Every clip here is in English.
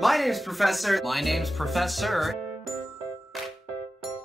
My name's Professor. My name's Professor.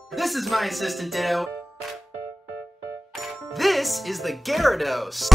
This is my assistant Ditto. This is the Gyarados.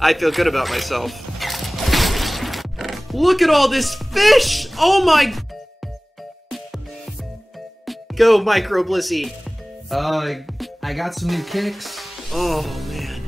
I feel good about myself. Look at all this fish! Oh my... Go, Micro Blissey. Uh, I got some new kicks. Oh, man.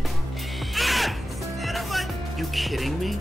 Ah, you kidding me?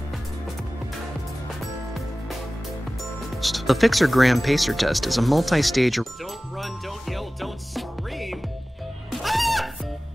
The FitnessGram Pacer test is a multi-stage Don't run, don't yell, don't scream.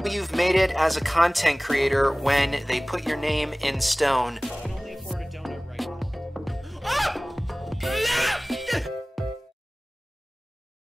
You've made it as a content creator when they put your name in stone.